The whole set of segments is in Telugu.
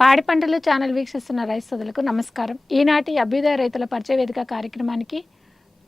పాడి పంటలు ఛానల్ వీక్షిస్తున్న రైతు సోదరులకు నమస్కారం. ఈనాటి అభ్యుదయ రైతుల పరిచయ వేదిక కార్యక్రమానికి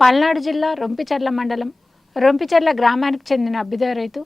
పల్నాడు జిల్లా రొంపిచెర్ల మండలం రొంపిచెర్ల గ్రామానికి చెందిన అభ్యుదయ రైతు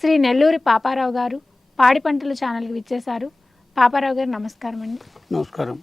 శ్రీ నెల్లూరి పాపారావు గారు పాడి పంటలు ఛానల్కి విచ్చేశారు. పాపారావు గారు నమస్కారం అండి. నమస్కారం.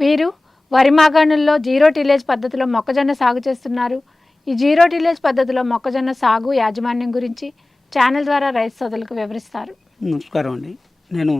వీరు వరి మాగాణుల్లో జీరో టిలేజ్ పద్ధతిలో మొక్కజొన్న సాగు చేస్తున్నారు. ఈ జీరో టిలేజ్ పద్ధతిలో మొక్కజొన్న సాగు యాజమాన్యం గురించి ఛానల్ ద్వారా రైతు సోదరులకు వివరిస్తారు. నమస్కారం అండి. నేను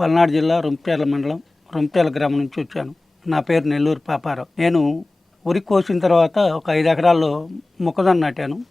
పల్నాడు జిల్లా రొంపేల మండలం రొంపేల గ్రామం నుంచి వచ్చాను. నా పేరు నెల్లూరు పాపారావు. నేను ఉరి కోసిన తర్వాత ఒక ఐదు ఎకరాల్లో మొక్కజొన్న నాటాను.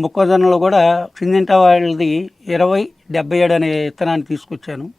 మొక్కజొన్నలో కూడా చిందింట వాళ్ళది ఇరవై డెబ్బై ఏడు అనే విత్తనాన్ని తీసుకొచ్చాను.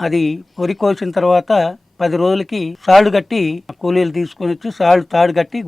అది ఉరి కోసిన తర్వాత పది రోజులకి సాళ్ళు కట్టి కూలీలు తీసుకొని వచ్చి సాళ్ళు తాడు కట్టి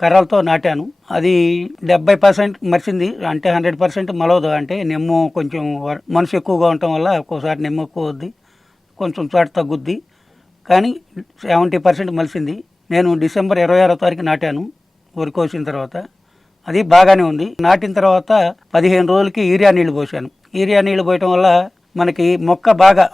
కర్రలతో నాటాను. అది డెబ్బై పర్సెంట్ మరిచింది అంటే హండ్రెడ్ పర్సెంట్ మలవదు. అంటే నెమ్ము కొంచెం వ- మనసు ఎక్కువగా ఉండటం వల్ల ఒక్కోసారి నెమ్ము ఎక్కువ వద్ది కొంచెం చోట తగ్గుద్ది. కానీ సెవెంటీ పర్సెంట్ మలిసింది. నేను డిసెంబర్ ఇరవై ఆరో తారీఖు నాటాను. వరి కోసిన తర్వాత అది బాగానే ఉంది. నాటిన తర్వాత పదిహేను రోజులకి యూరియా నీళ్ళు పోసాను. యూరియా నీళ్ళు పోయటం వల్ల మనకి మొక్క బాగా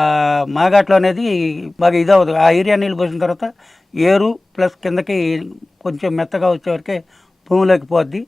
ఆ మాగాట్లో అనేది బాగా ఇదవదు ఆ యూరియా నీళ్ళు పోసిన తర్వాత ఏరు ప్లస్ కిందకి కొంచెం మెత్తగా వచ్చేవరకే భూమిలోకి పోద్ది.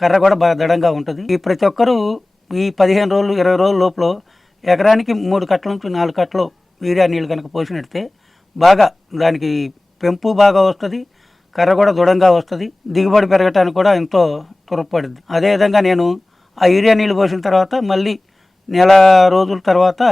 కర్ర కూడా బాగా దడంగా ఉంటుంది. ఈ ప్రతి ఒక్కరూ ఈ పదిహేను రోజులు ఇరవై రోజుల లోపల ఎకరానికి మూడు కట్టల నుంచి నాలుగు కట్టలు యూరియా నీళ్ళు కనుక పోసినట్టే బాగా దానికి పెంపు బాగా వస్తుంది కర్ర కూడా దృఢంగా వస్తుంది దిగుబడి పెరగటానికి కూడా ఎంతో త్వరపడుద్ది అదేవిధంగా నేను ఆ యూరియా నీళ్ళు పోసిన తర్వాత మళ్ళీ నెల రోజుల తర్వాత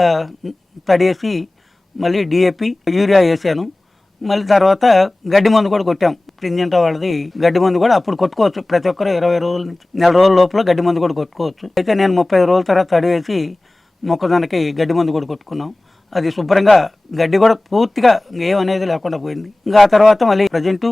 తడేసి మళ్ళీ డిఏపి యూరియా వేసాను. మళ్ళీ తర్వాత గడ్డి మందు కూడా కొట్టాం. పింజంట వాళ్ళది గడ్డి మందు కూడా అప్పుడు కొట్టుకోవచ్చు. ప్రతి ఒక్కరు ఇరవై రోజుల నుంచి నెల రోజుల లోపల గడ్డి మందు కూడా కొట్టుకోవచ్చు. అయితే నేను ముప్పై రోజుల తర్వాత తడివేసి మొక్కజొన్నకి గడ్డి మందు కూడా కొట్టుకున్నాం. అది శుభ్రంగా గడ్డి కూడా పూర్తిగా ఏమనేది లేకుండా పోయింది. ఇంకా ఆ తర్వాత మళ్ళీ ప్రజెంట్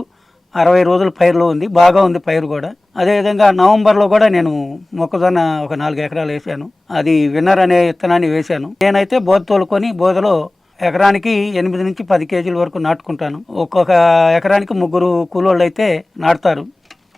అరవై రోజుల పైరులో ఉంది. బాగా ఉంది పైరు కూడా. అదేవిధంగా నవంబర్లో కూడా నేను మొక్కజొన్న ఒక నాలుగు ఎకరాలు వేసాను. అది విన్నర్ అనే విత్తనాన్ని వేశాను నేనైతే బోధ తోలుకొని బోధలో ఎకరానికి ఎనిమిది నుంచి పది కేజీల వరకు నాటుకుంటాను. ఒక్కొక్క ఎకరానికి ముగ్గురు కూలోళ్ళు అయితే నాటుతారు.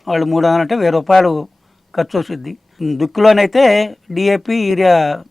వాళ్ళు మూడు వందలు అంటే వెయ్యి రూపాయలు ఖర్చు వస్తుంది. దుక్కులోనైతే డిఏపి యూరియా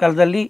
కలదల్లి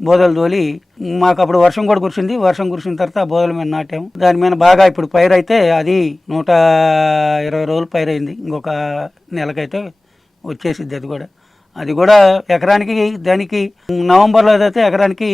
బోదలు తోలి. మాకు అప్పుడు వర్షం కూడా కురిసింది. వర్షం కురిసిన తర్వాత బోదల మీద నాటాము. దాని మీద బాగా ఇప్పుడు పైరు అయితే అది నూట ఇరవై రోజులు పైరు అయింది. ఇంకొక నెలకైతే వచ్చేసిద్ది అది కూడా. అది కూడా ఎకరానికి దానికి నవంబర్లో అయితే ఎకరానికి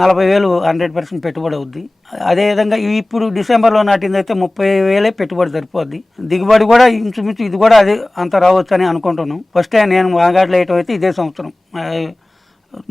నలభై వేలు హండ్రెడ్ పర్సెంట్ పెట్టుబడి అవుద్ది. అదేవిధంగా ఇప్పుడు డిసెంబర్లో నాటిందైతే ముప్పై వేలే పెట్టుబడి సరిపోద్ది. దిగుబడి కూడా ఇంచుమించు ఇది కూడా అదే అంత రావచ్చు అని అనుకుంటున్నాం. ఫస్ట్ నేను వాగాట్లో వేయటం అయితే ఇదే సంవత్సరం.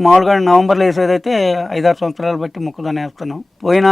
మామూలుగా నవంబర్లో వేసేదైతే ఐదారు సంవత్సరాలు బట్టి మొక్కజొన్న వేస్తున్నాం. పోయిన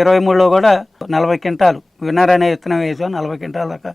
ఇరవై మూడులో కూడా నలభై క్వింటాలు విన్నర్ అనే విత్తనం వేసాం నలభై క్వింటాల దాకా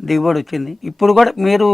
దిగుబడి వచ్చింది. ఇప్పుడు కూడా మీరు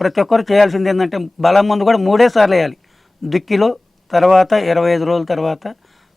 ప్రతి ఒక్కరు చేయాల్సింది ఏంటంటే బలం ముందు కూడా మూడే సార్లు వేయాలి. దుక్కిలో తర్వాత ఇరవై ఐదు రోజుల తర్వాత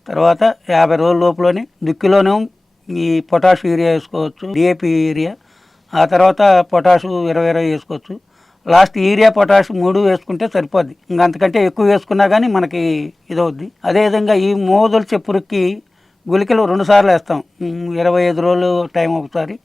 తర్వాత యాభై రోజుల లోపలనే దుక్కిలోనే ఈ పొటాష్ యూరియా వేసుకోవచ్చు డిఏపి యూరియా ఆ తర్వాత పొటాషు ఇరవై ఇరవై వేసుకోవచ్చు. లాస్ట్ యూరియా పొటాష్ మూడు వేసుకుంటే సరిపోద్ది. ఇంకా అంతకంటే ఎక్కువ వేసుకున్నా కానీ మనకి ఇదవుద్ది. అదేవిధంగా ఈ మోదొలిచే పురుగుకి గుళికలు రెండు సార్లు వేస్తాం. ఇరవై ఐదు రోజులు టైం ఒకసారి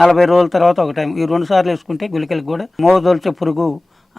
నలభై రోజుల తర్వాత ఒక టైం. ఈ రెండు సార్లు వేసుకుంటే గుళికలకు కూడా మోదొలిచే పురుగు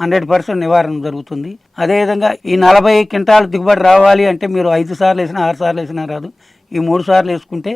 హండ్రెడ్ పర్సెంట్ నివారణ జరుగుతుంది. అదేవిధంగా ఈ నలభై క్వింటాలు దిగుబడి రావాలి అంటే మీరు ఐదు సార్లు వేసినా ఆరు సార్లు వేసినా రాదు. ఈ మూడు సార్లు వేసుకుంటే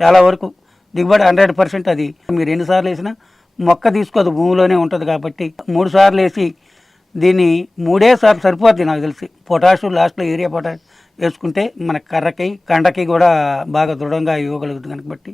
చాలా వరకు దిగుబడి హండ్రెడ్ పర్సెంట్ అది. మీరు ఎన్నిసార్లు వేసినా మొక్క తీసుకోదు భూమిలోనే ఉంటుంది కాబట్టి మూడు సార్లు వేసి దీన్ని మూడే సార్లు సరిపోద్ది నాకు తెలిసి. పొటాషు లాస్ట్లో ఏరియా పొటాష్ వేసుకుంటే మన కర్రకి కండకి కూడా బాగా దృఢంగా ఇవ్వగలుగుతుంది కాబట్టి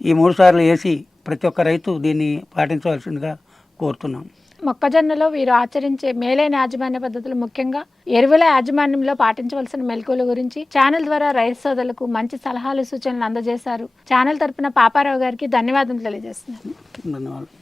ఈ మూడు సార్లు వేసి ప్రతి ఒక్క రైతు దీన్ని పాటించవలసిందిగా కోరుతున్నాం. మొక్కజొన్నలో వీరు ఆచరించే మేలైన యాజమాన్య పద్ధతులు ముఖ్యంగా ఎరువుల యాజమాన్యంలో పాటించవలసిన మెలకువల గురించి ఛానల్ ద్వారా రైతు సోదరులకు మంచి సలహాలు సూచనలు అందజేశారు. ఛానల్ తరపున పాపారావు గారికి ధన్యవాదాలు తెలియజేస్తున్నాను. ధన్యవాదాలు.